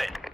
spotted.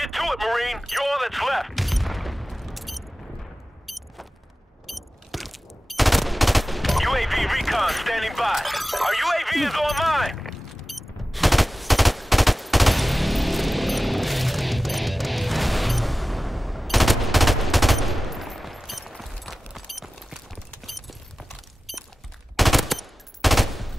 Get to it, Marine. You're all that's left. UAV recon standing by. Our UAV is online.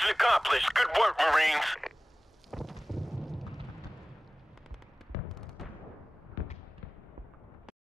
Mission accomplished. Good work, Marines.